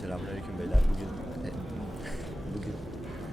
Selamünaleyküm beyler. Bugün bugün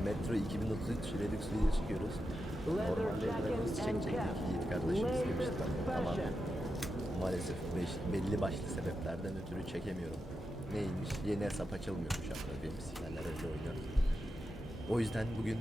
Metro 2033 Redux video çekiyoruz. Normalde Redux çekecektik. Yiğit kardeşim istemişti ama maalesef belli başlı sebeplerden ötürü çekemiyorum. Neymiş? Yeni hesap açılmıyormuş ama benim sikerler öyle oynuyor. O yüzden bugün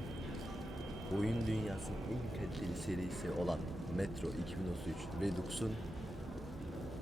oyun dünyasının en kaliteli serisi olan Metro 2033 Redux'un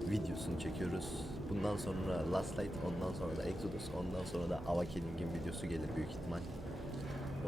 videosunu çekiyoruz. Bundan sonra Last Light, ondan sonra da Exodus, ondan sonra da Awakening'in videosu gelir büyük ihtimal.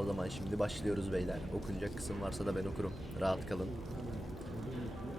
O zaman şimdi başlıyoruz beyler. Okunacak kısım varsa da ben okurum. Rahat kalın.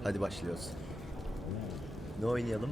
Hadi başlıyoruz. Ne oynayalım?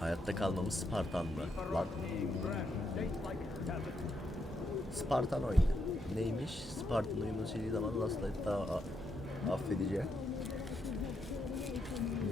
Hayatta kalmamız Spartan mı? Lan. Spartan oyunu. Neymiş? Spartan uyumu sildiği zaman Last Light daha affedici.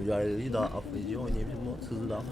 Mücadeleyi daha affedici oynayabilir mi? Hızlı daha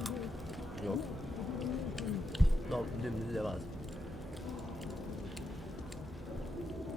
yok. Tamam dümdüz devam.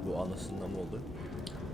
Bu anasından mı oldu?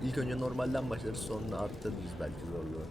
İlk önce normalden başlarız sonra arttırırız belki zorluğu.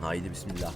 Haydi bismillah.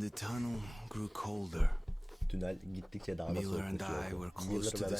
The tunnel grew colder. Tünel gittikçe daha da soğuklaşıyordu.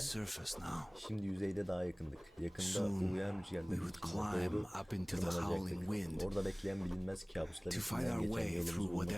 şimdi yüzeyde daha yakındık. Yakında uğrayan rüzgarların climb doğru tırmanacaktık. Orada bekleyen bilinmez kabusların içinden geçen through bulmak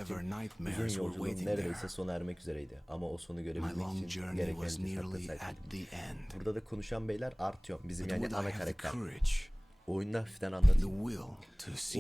uzun yolculuğum neredeyse sona ermek üzereydi. Ama o sonu görebilmek için gereken the end. Burada da konuşan beyler Artyom. Bizim But yani ana karakter. Oyunda hafiften anlatayım.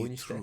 Oyun işte.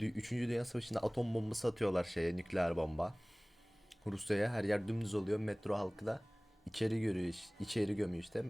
Üçüncü Dünya Savaşı'nda atom bombası atıyorlar şeye, nükleer bomba. Rusya'ya her yer dümdüz oluyor. Metro halkı da içeri görüyor, içeri gömüyor işte.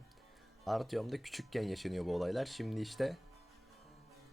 Artyom'da küçükken yaşanıyor bu olaylar. Şimdi işte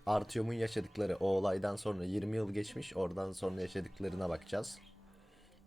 Artyom'un yaşadıkları o olaydan sonra 20 yıl geçmiş. Oradan sonra yaşadıklarına bakacağız.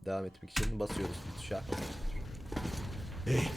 Devam etmek için basıyoruz tuşa. Hey,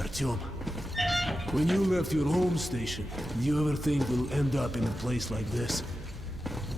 Artyom. When you left your home station, you ever think we'll end up in a place like this?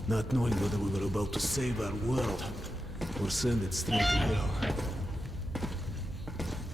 Not knowing whether we were about to save our world or send it straight to hell.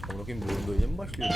Ama bakayım bu oyunda öyle mi başlıyor?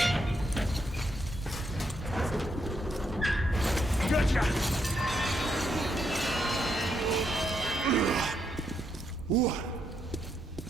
What?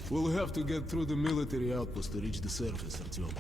We'll have to get through the military outpost to reach the surface, Artyom.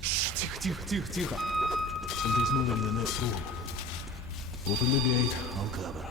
Shh, тихо, тихо, тихо, тихо. Something's moving in the next room. Open the gate, I'll cover.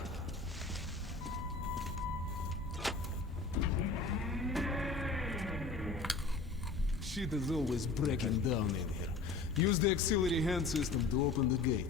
Shit is always breaking down in here. Use the auxiliary hand system to open the gate.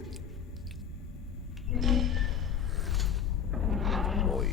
Oy.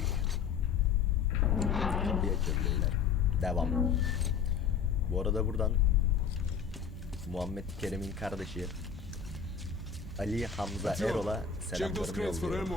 Kapıyı açıyoruz beyler. Devam. Bu arada buradan Muhammed Kerem'in kardeşi Ali Hamza Erol'a selamlarımı yolluyorum.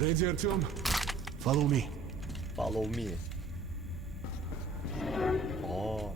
Ready, Artyom? Follow me. Follow me. Aa.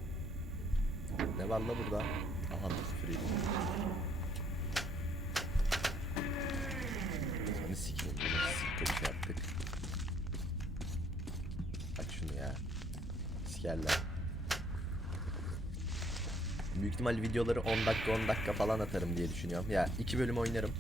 Ne var la burada? Aha küfür ediyor. Seni sikeyim. Siktir şey yaptık. Aç şunu ya. Sikerler. Büyük ihtimal videoları 10 dakika 10 dakika falan atarım diye düşünüyorum. Ya iki bölüm oynarım.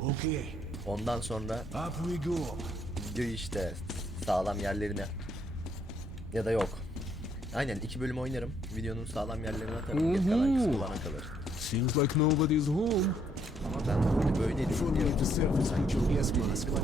Okay, Ondan sonra up we go. videoyu işte sağlam yerlerine ya da yok. Aynen iki bölüm oynarım. Videonun sağlam yerlerine atarım. Geri kalan kısmı bana kalır. Seems like nobody's home. Ama ben böyle böyle your gas mask on.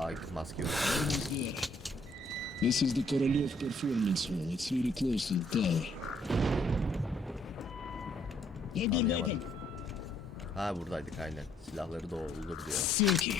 Ay maske yok. This is the Korolev Performance Hall. It's really close to the tower. Anlayamadım. Ha buradaydık aynen. Silahları da olur diyor. Suki.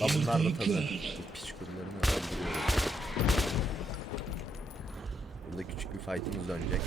La bunlar da tadı. Bu piç kurularını öldürüyoruz. Burada küçük bir fight'ımız dönecek.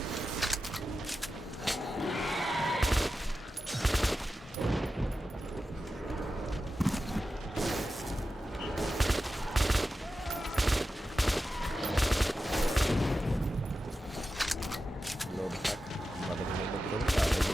Burada bıçak. Bunlardan önünde duralım da. öyle.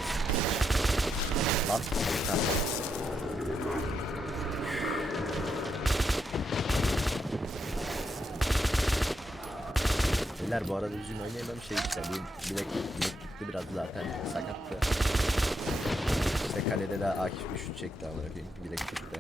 Lan. Beyler bu arada düzgün oynayamam şey işte bu bilek, bilek gitti biraz zaten sakattı. İşte kalede de Akif üçlü çekti amına koyayım bilek gitti.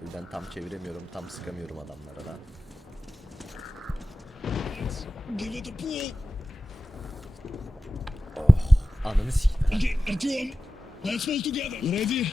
O yüzden tam çeviremiyorum tam sıkamıyorum adamlara da. Pull. Ananı sik. Let's fall together. Ready?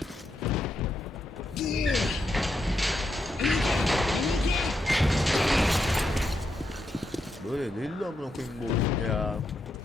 Böyle değildi amına koyayım bu oyun ya.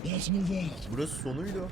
Let's move out. Burası sonuydu.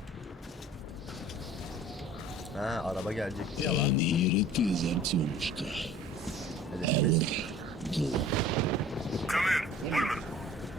Ha araba gelecekti ya lan. And here it is, Artyomушka. Hadi, hadi. Go. Come in. Woodman,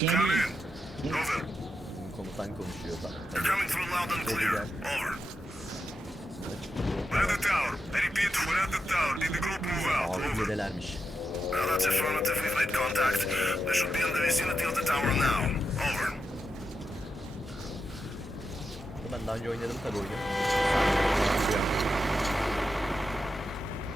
Come come in. in. Over. Komutan konuşuyor da. You're coming through loud and clear. Over. We're the tower. I repeat, we're at the tower. Did the group move out? Abi Over. nerelermiş? Well, that's affirmative. We've made contact. They should be in the vicinity of the tower now. Over. Ben daha önce oynadım tabi oyunu.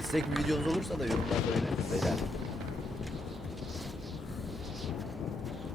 İstek bir videonuz olursa da yorumlarda oynarız beyler.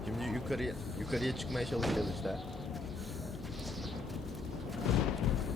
Şimdi yukarıya yukarıya çıkmaya çalışacağız işte.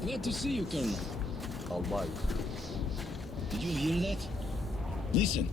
Glad to see you, Colonel. Albay. Did you hear that? Listen.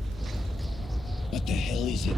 What the hell is it?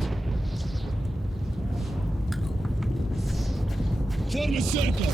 Form a circle.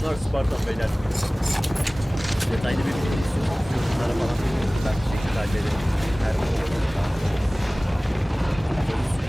Bunlar Spartan beyler. Detaylı bir video istiyorsanız yorumlara falan bilmiyorum. Ben bir şekilde hallederim. Her an.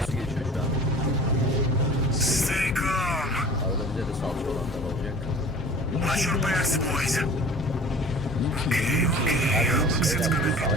Sürüsü geçiyor şu an. Stay calm. Arada bize de olanlar olacak. Watch your backs, boys.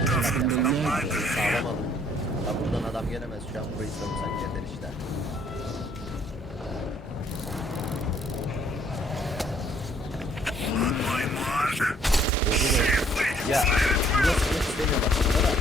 Tough. I'm my Sağlam alın. Ya buradan adam gelemez şu an burayı savunsak yeter işte. my mark. Ya burası istemiyorum aslında da.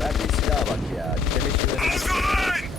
Verdiği silaha bak ya. Keleşi verelim. Move the line.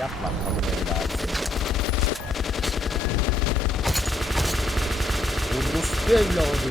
Yap lan alın öyle abi seni ya. Orospu evladı.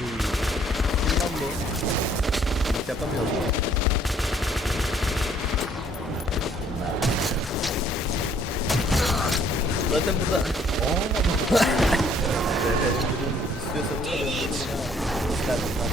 Kim lan bu? Hiç yapamıyoruz mu? Zaten burada... Aaa! İstiyorsanız da böyle bir ister bunlar.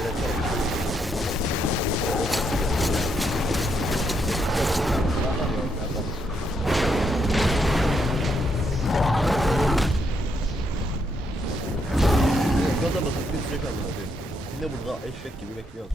Evet, evet. Gaza basıp götürecek amına koyayım. Yine burada eşek gibi bekliyorum.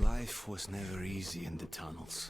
Life was never easy in the tunnels.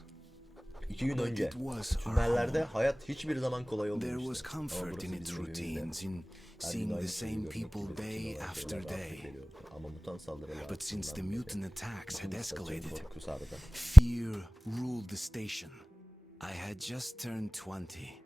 İki gün önce was tünellerde hayat hiçbir zaman kolay olmamıştı. There was Ama comfort burası in its routines, in seeing the same people day after day. Ama mutant saldırılar But since the mutant attacks had escalated, fear ruled the station. I had just turned 20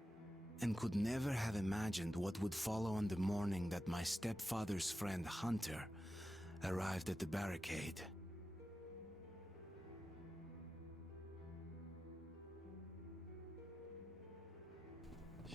and could never have imagined what would follow on the morning that my stepfather's friend Hunter arrived at the barricade.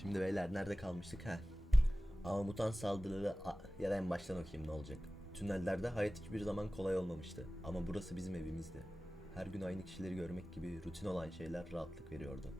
Şimdi beyler nerede kalmıştık ha? Ama mutant saldırıları ya da en baştan okuyayım ne olacak. Tünellerde hayat hiçbir zaman kolay olmamıştı. Ama burası bizim evimizdi. Her gün aynı kişileri görmek gibi rutin olan şeyler rahatlık veriyordu.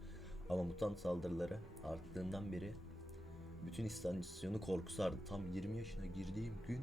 Ama mutant saldırıları arttığından beri bütün istasyonu korku sardı. Tam 20 yaşına girdiğim gün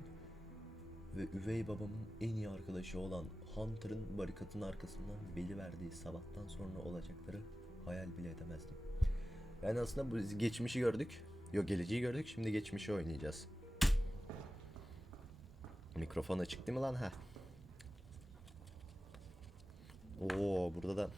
ve üvey babamın en iyi arkadaşı olan Hunter'ın barikatın arkasından beli verdiği sabahtan sonra olacakları hayal bile edemezdim. Yani aslında bu geçmişi gördük. Yok geleceği gördük. Şimdi geçmişi oynayacağız. Mikrofon açık değil mi lan? ha? Oo burada da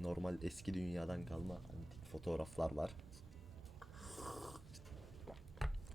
normal eski dünyadan kalma antik fotoğraflar var.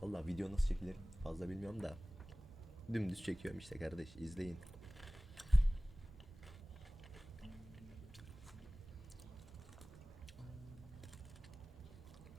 Valla video nasıl çekilir fazla bilmiyorum da. Dümdüz çekiyorum işte kardeş izleyin.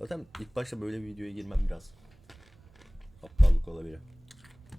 Zaten ilk başta böyle bir videoya girmem biraz aptallık olabilir.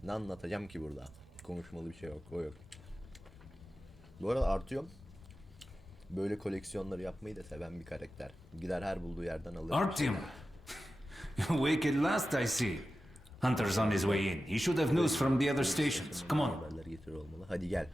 Ne anlatacağım ki burada? Konuşmalı bir şey yok, o yok. Bu arada artıyorum. Böyle koleksiyonları yapmayı da seven bir karakter. Gider her bulduğu yerden alır. Artyom, awake at last, I see. Hunter's on his way in. He should have news from the other stations. Come on. Haberler getiriyor olmalı. Hadi gel.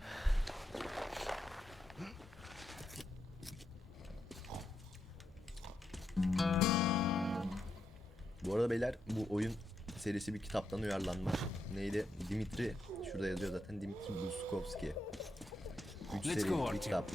Bu arada beyler bu oyun serisi bir kitaptan uyarlanmış. Neydi? Dimitri, şurada yazıyor zaten Dimitri Gluskovski. 3 Let's seri go, bir kitap.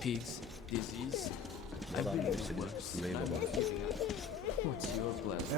Peace, disease. Adam bir seri Üvey baba.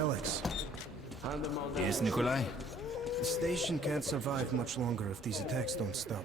Alex. Yes, Nikolai? the station can't survive much longer if these attacks don't stop.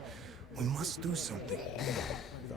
We must do something.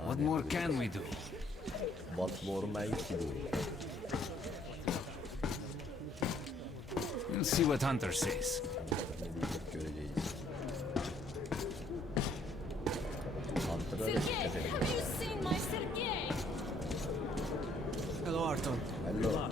What more can we do? What more man ki bu? We'll see what Hunter says. Ne diyecek göreceğiz. Hunter'a da dikkat edin. have you seen my Sergey? Hello, Arton. Hello.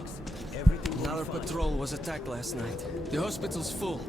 Another patrol was attacked last night. The hospital's full.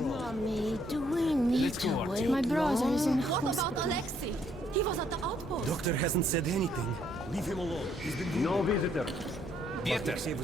Mommy, do we need Let's go, to wait? My brother is in What hospital. about Alexei? He was at the outpost. Doctor hasn't said anything. Leave him alone. He's been No visitor. Da şey.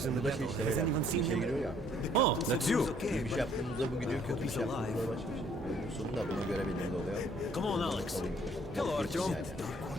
Oh, that's you. İyi bir şey yaptığımızda bu gidiyor, kötü bir şey yaptığımızda başka bir şey. Oyunun sonunda buna göre belirli oluyor. Come on, Alex. Hello, Artyom.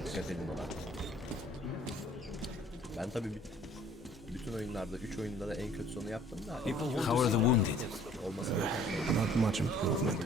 Dikkat edin ona. Ben tabii bütün oyunlarda, 3 oyunda da en kötü sonu yaptım da How are the wounded? olmasa Not much improvement.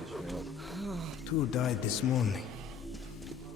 Two died this morning.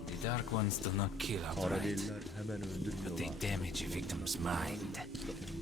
The Dark Ones do not kill outright, but öldürmüyorlar. they damage a victim's mind.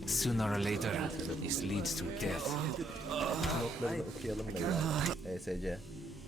Sooner or later, this leads to death. Notlarını okuyalım da ya. ESC.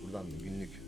Buradan mı? Günlük.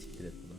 Siktir et buna.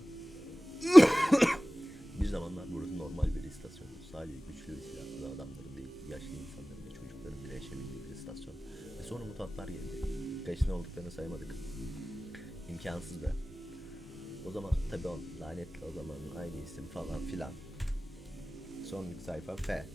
bir zamanlar burası normal bir istasyon. Sadece güçlü ve silahlı adamların değil, yaşlı insanların ve çocukların bile yaşayabildiği bir istasyon. Ve sonra mutantlar geldi. Kaç ne olduklarını saymadık. İmkansız be. O zaman tabi on lanetli o zaman aynı isim falan filan. Sonraki sayfa F.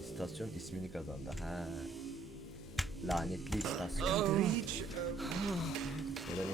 İstasyon ismini kazandı. Ha. Lanetli istasyon. Neden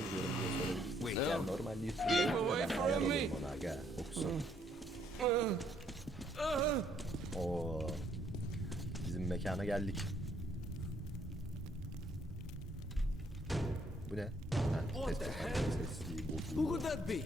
okuyorum diye sorabilirsiniz. Ya normalde YouTube'da ben ayar olurum ona aga. Okusun. Oo. Bizim mekana geldik. Bu ne? Ha, Who bozuldu. could that be?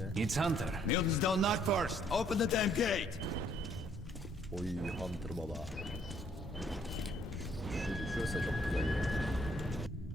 Bu? It's Hunter. Milton's down not knock first. Open the damn gate. Oy Hunter baba. Şu, şurası da çok güzel ya.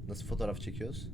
Nasıl fotoğraf çekiyoruz?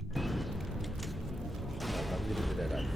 Bunlardan biridir herhalde.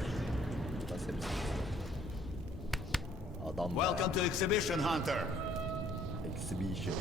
Nasıl hepsi? Adam Welcome to exhibition, Hunter. Exhibition.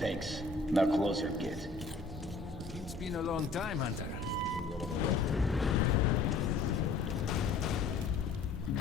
Thanks. Now closer, kid. It's been a long time, Hunter.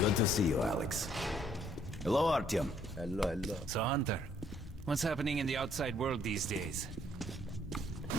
Good to see you, Alex. Hello, Artyom. Hello hello. So, Hunter, what's happening in the outside world these days?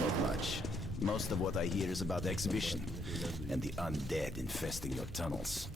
Not much. Most of what I hear is about the exhibition and the undead infesting your tunnels.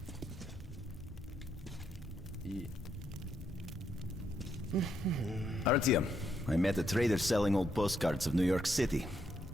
İyi. Artyom, I met a trader selling old postcards of New York City.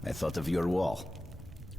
I thought of your wall.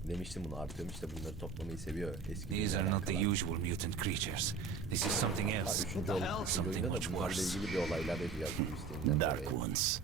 Demiştim bunu artıyorum işte bunları toplamayı seviyor. Eski These are günlerden not the usual mutant creatures. This is something else. Üçüncü, ol- üçüncü Something much worse. ilgili bir olaylar yapacağız. bu Dark dolayı. ones.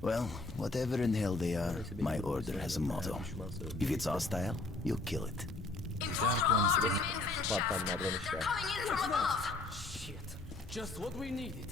Well, whatever in hell they are, my order has a motto. If it's hostile, you kill it. Dark ones değil. Spartanlardan işte. Shit. Just what we needed.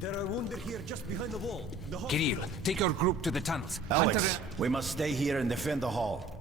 There are wounded here just behind the wall. The Kirill, take your group to the tunnels. Alex, Hunter, we must stay here and defend the hall.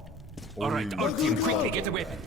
All right, Artyom, quickly get a weapon.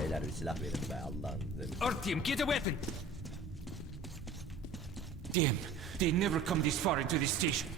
Beyler bir silah verin be Allah'ın izniyle. Artyom, get a weapon. Damn, they never come this far into this station.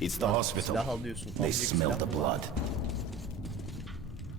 It's the hospital. Silah al diyorsun. They smell silah the mı? blood.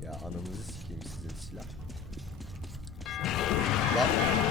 Ya ananızı sikeyim sizin silah. Lan.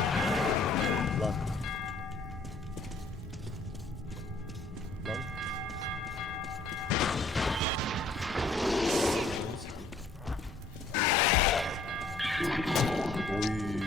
Oy.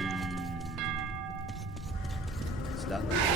Silah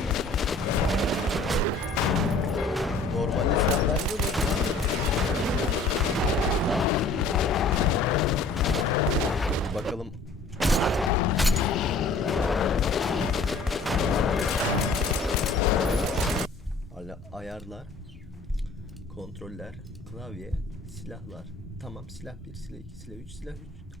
kontroller, klavye, silahlar. Tamam silah 1, silah 2, silah 3, silah 3.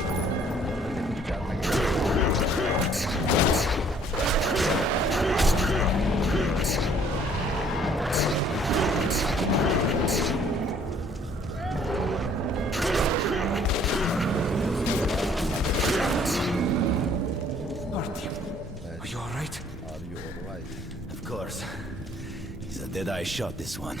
He's shot, this one.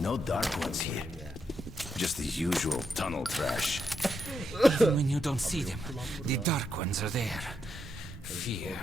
No dark ones here. Just the usual tunnel trash. Even when you don't see them, the dark ones are there. Fear.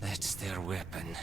That's their weapon.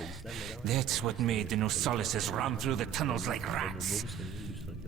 That's what made the Nosalises run through the tunnels like rats.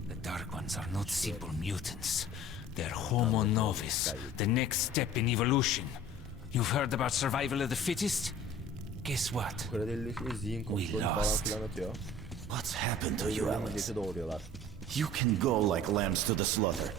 The Dark Ones are not simple mutants. They're Homo Novus, the next step in evolution. You've heard about survival of the fittest? Guess what? Karadeli'de şey zihin kontrolü falan lost. filan atıyor. What's happened to you, Alex? Milleti doğuruyorlar. You can go like lambs to the slaughter.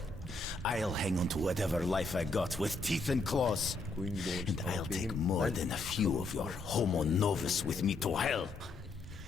I'll hang on to whatever life I got with teeth and claws. Koyun gibi olmuş. And Ama I'll take benim- more ben- than a few of your homo novus with me to hell.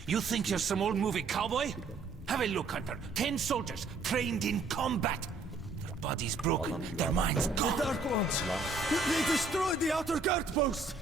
You think you're some old movie cowboy? Have a look, Hunter. Ten soldiers trained in combat. Their bodies broken, their minds gone. Dark Ones! They destroyed the outer guard post!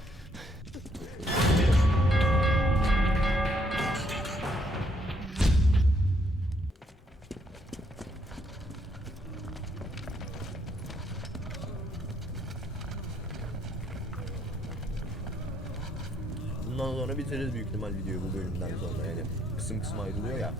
Sonra bitiririz büyük ihtimal videoyu bu bölümden sonra yani. Kısım kısım ayrılıyor ya.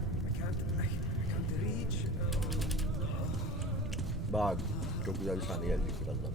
Bak çok güzel bir sahne gelecek birazdan.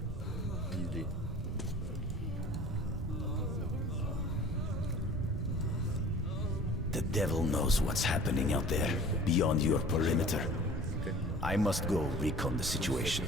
İzleyin. The devil knows what's happening out there, beyond your perimeter. I must go recon the situation.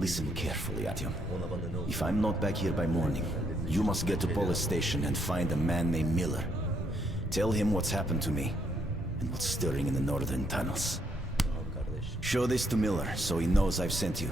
Listen carefully, Atyom. Ona bana ne oldu? If I'm not back here by morning, you must get to police station and find a man named Miller. Tell him what's happened to me and what's stirring in the northern tunnels. Show this to Miller so he knows I've sent you.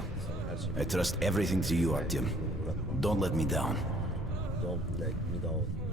I trust everything to you, Artyom. Don't let me down.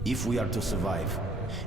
If we are to survive,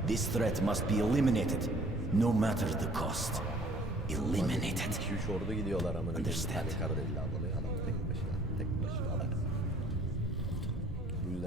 this threat must be eliminated, no matter the cost. Eliminated. 2-3 ordu gidiyorlar amına. koyayım. Bir Understand.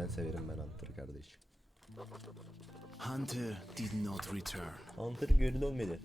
Yüzden severim ben Hunter'ı kardeş. Hunter did not return. Hunter geri dönmedi.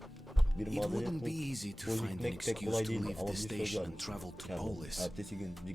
Bir It wouldn't be easy to find an excuse to leave the söz station and travel to Polis.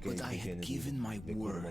But I had given my word.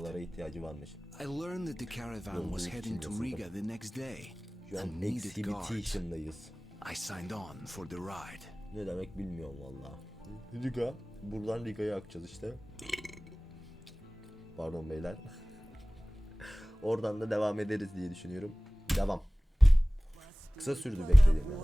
I learned that the caravan was heading to Riga the next day and needed guards. I signed on for the ride. Ne demek bilmiyorum valla. Riga. Buradan Riga'ya akacağız işte. Pardon beyler. Oradan da devam ederiz diye düşünüyorum. Devam. Kısa sürdü beklediğim yani.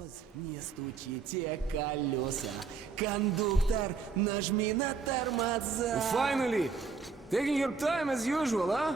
Finally! Taking your time as usual, huh?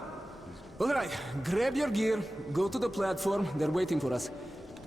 All right, grab your gear, go to the platform, they're waiting for us.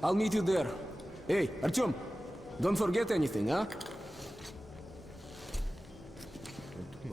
I'll meet you there. Hey, Artyom, don't forget anything, huh?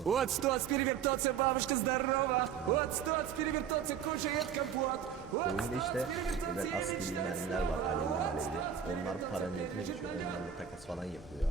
Вот стоц перевертоться, бабушка здорова! Вот стоц перевертоться, кушает компот! Вот Oyunda стоц işte перевертаться, böyle askeri mermiler var alevli alevli. Onlar para niyetine geçiyor. Onlarla takas falan yapılıyor.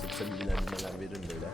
Sıkça bilgilendirmeler veririm böyle.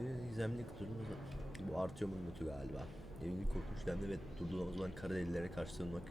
Ee, gizemli kutunun bu Artyom'un notu galiba. Evini korkunç demli ve durduğu zaman Karadelilere karşı sığınmak,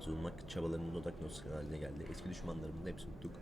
sığınmak çabalarının odak nosyası haline geldi. Eski düşmanlarımızın hepsini tuttuk.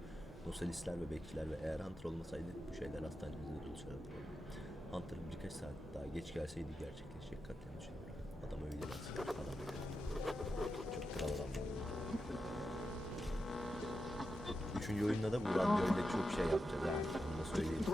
Nosalistler ve bekçiler ve eğer Hunter olmasaydı bu şeyler hastanemizde dolu Hunter birkaç saat daha geç gelseydi gerçekleşecek katliam düşünüyorum. Adam öyle nasıl adam. Çok kral adam. Üçüncü oyunda da bu radyoyla çok şey yapacağız yani. Onu da söyleyeyim.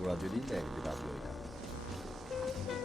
Bu radyo değil de bir radyoyla.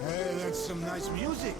Hey, that's some nice music.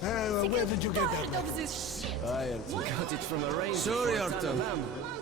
Hey, uh, where did you get that? Tired of this shit. Got it from a ranger. Sorry, Artem.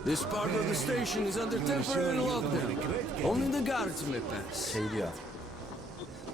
This part of the station is under temporary lockdown. Only the guards may pass. Şey diyor.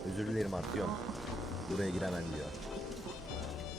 Özür dilerim Artyom. Buraya giremem diyor.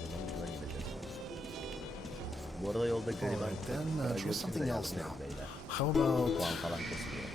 O zaman buradan gideceğiz. Bu arada yolda gariban Alright, then, uh, try something else now. beyler. How about... Puan falan kasılıyor.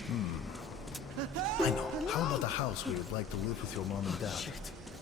I know. How about a house where you'd like to live with your mom and dad?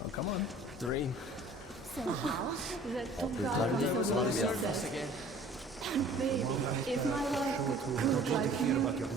Oh, come on. Dream. So house that took Kızlar out niye the kızlar bir anda? Baby, if my life could cook like you,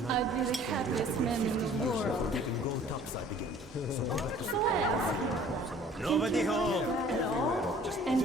I'd be the happiest man in the world. I asked Nobody home! and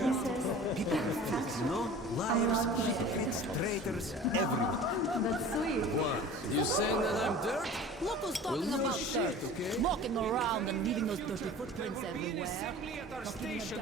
he says, You know, liars, hypocrites, traitors, everyone. that's sweet. What? You saying that I'm dirt? Look who's talking no about shit, dirt. okay? Walking around and leaving those dirty footprints everywhere. Pete,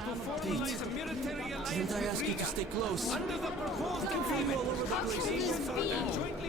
didn't I ask you to stay close?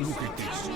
Look at this.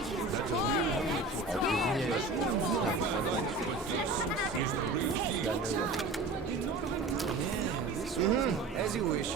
Mm-hmm. As you wish.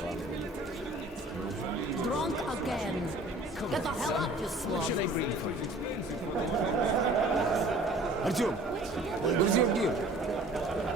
Drunk again. Get the hell up, you slob. Artyom, where's your gear?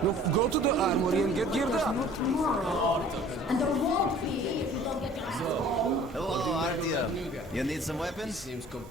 No, go to the armory and get geared up. Tomorrow. And there won't be if you don't get your ass home. Hello, Artyom. You need some weapons?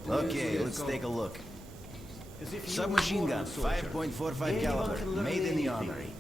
Okay, let's take a look. Submachine gun, 5.45 caliber, made in the armory.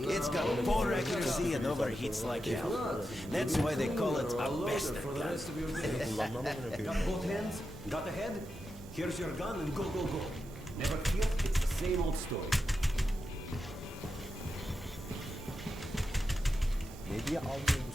It's got poor accuracy and overheats like hell. That's why they call it a bastard gun. Kullanmam Both hands, got a head? Here's your gun and go, go, go. Never fear, it's the same old story. Ne diye almıyor